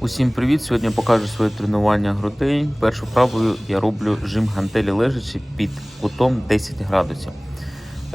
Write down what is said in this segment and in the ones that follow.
Усім привіт! Сьогодні покажу своє тренування грудей. Першу вправою я роблю жим гантелі лежачи під кутом 10 градусів.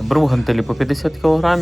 Беру гантелі по 50 кг,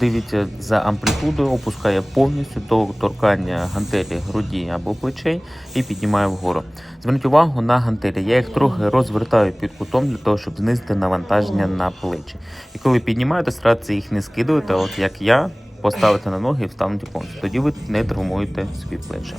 дивіться за амплітудою, опускаю повністю до торкання гантелі груді або плечей і піднімаю вгору. Зверніть увагу на гантелі. Я їх трохи розвертаю під кутом для того, щоб знизити навантаження на плечі. І коли піднімаєте, старайтеся їх не скидувати, от як я, поставити на ноги і вставити повністю. Тоді ви не травмуєте собі плечі.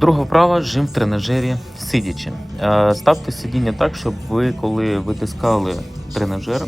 Друга вправа жим в тренажері сидячи. Е, Ставте сидіння так, щоб ви, коли витискали тренажер,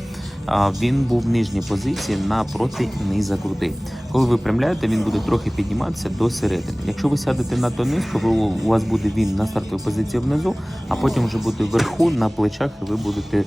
він був в нижній позиції напроти низа грудей. Коли ви прямляєте, він буде трохи підніматися до середини. Якщо ви сядете надто низько, ви, у вас буде він на стартовій позиції внизу, а потім вже буде вверху на плечах, і ви будете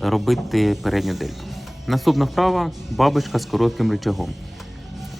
робити передню дельту. Наступна вправа бабочка з коротким рычагом.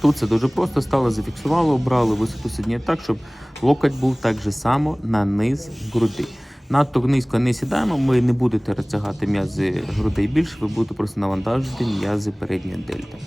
Тут це дуже просто стало, зафіксували, обрали висоту сидіння так, щоб локоть був так же само на низ груди. Надто низько не сідаємо, ми не будете розтягати м'язи грудей більше, ви будете просто навантажити м'язи передньої дельти.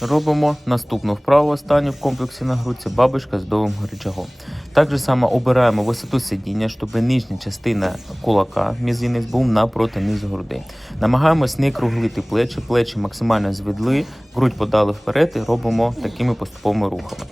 Робимо наступну вправу останню в комплексі на грудь, це бабочка з довгим рычагом. Так же само обираємо висоту сидіння, щоб нижня частина кулака, мізинець, був напроти низу груди. Намагаємось не круглити плечі, плечі максимально зведли, грудь подали вперед і робимо такими поступовими рухами.